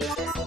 す。